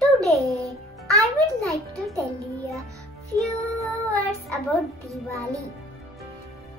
Today, I would like to tell you a few words about Diwali.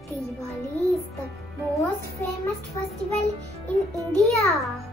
Diwali is the most famous festival in India.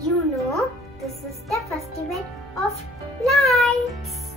You know, this is the festival of lights.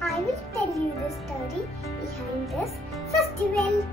I will tell you the story behind this festival.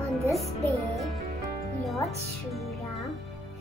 On this day, Lord Shriram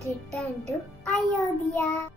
returned to Ayodhya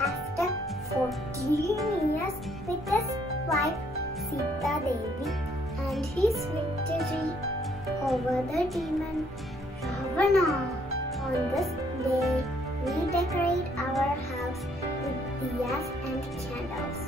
after 14 years with his wife Sita Devi and his victory over the demon Ravana. On this day, we decorate our house with diyas and candles.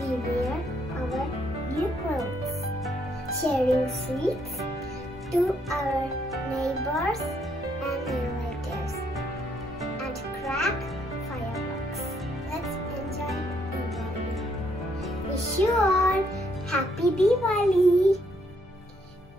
We wear our new clothes, sharing sweets to our neighbors Wish you all happy Diwali.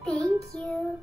Thank you.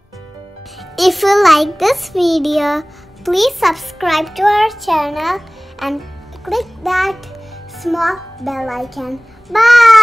If you like this video, please subscribe to our channel and click that small bell icon. Bye.